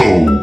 Go!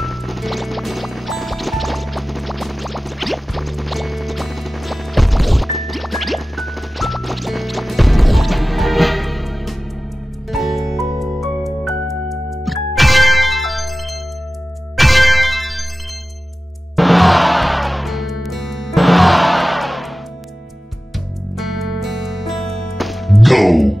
Go!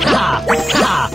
Ha! Ha!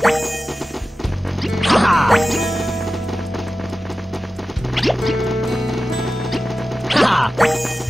Ha! Ha!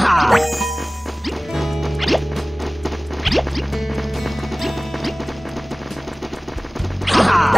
Ha!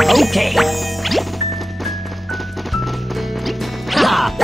Okay. Ha!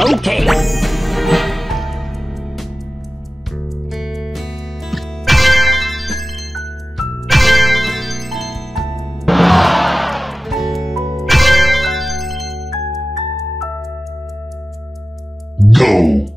Okay. Go!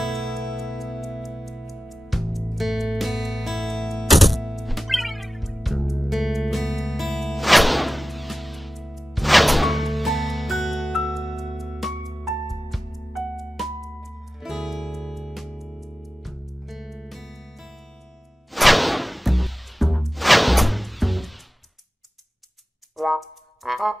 Wow.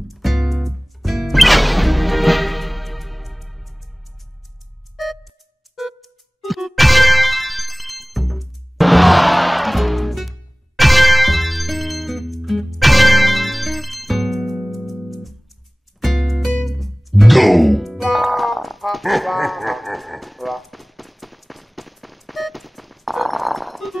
Ha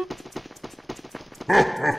ha! ha!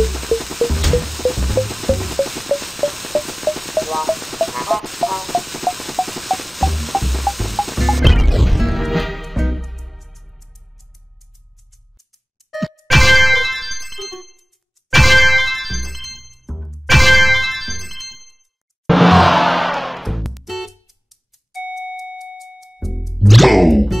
Go.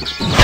Go.